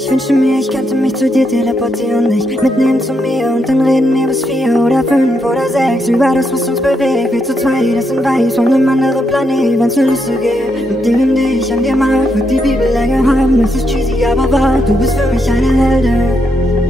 Ich wünsche mir, ich könnte mich zu dir teleportieren, dich mitnehmen zu mir und dann reden wir bis vier oder fünf oder sechs über das, was uns bewegt. Wir zu zweit, das sind weiß von einem anderen Planet, wenn's eine Liste gibt. Mit Dingen, die ich an dir mag, wird die Bibel länger haben. Es ist cheesy, aber wahr, du bist für mich eine Heldin.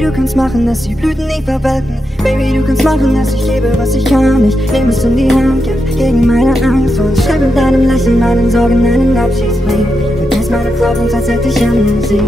Baby, du kannst machen, dass die Blüten nie verwelken. Baby, du kannst machen, dass ich lebe, was ich kann. Ich nehme es in die Hand, kämpf gegen meine Angst und schreib mit deinem Lächeln meinen Sorgen einen Abschiedsbrief. Vergiss meine Problems, als hätte ich an sie.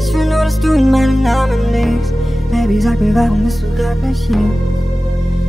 Ich will nur, dass du in meinen Namen legst. Baby, sag mir, warum bist du grad nicht hier?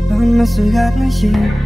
Warum bist du grad nicht hier?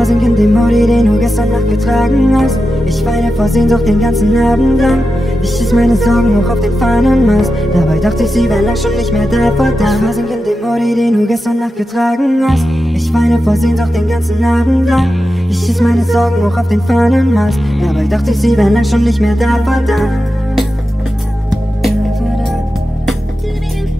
Versinke in dem Modi, den du gestern Nacht getragen hast. Ich weine vor Sehnsucht den ganzen Abend lang. Ich schieß meine Sorgen hoch auf den Fahnenmast. Dabei dachte ich, sie wären lang schon nicht mehr da, verdammt. Versinke in dem Modi, den du gestern Nacht getragen hast. Ich weine vor Sehnsucht den ganzen Abend lang. Ich schieß meine Sorgen hoch auf den Fahnenmast. Dabei dachte ich, sie wären lang schon nicht mehr da, verdammt.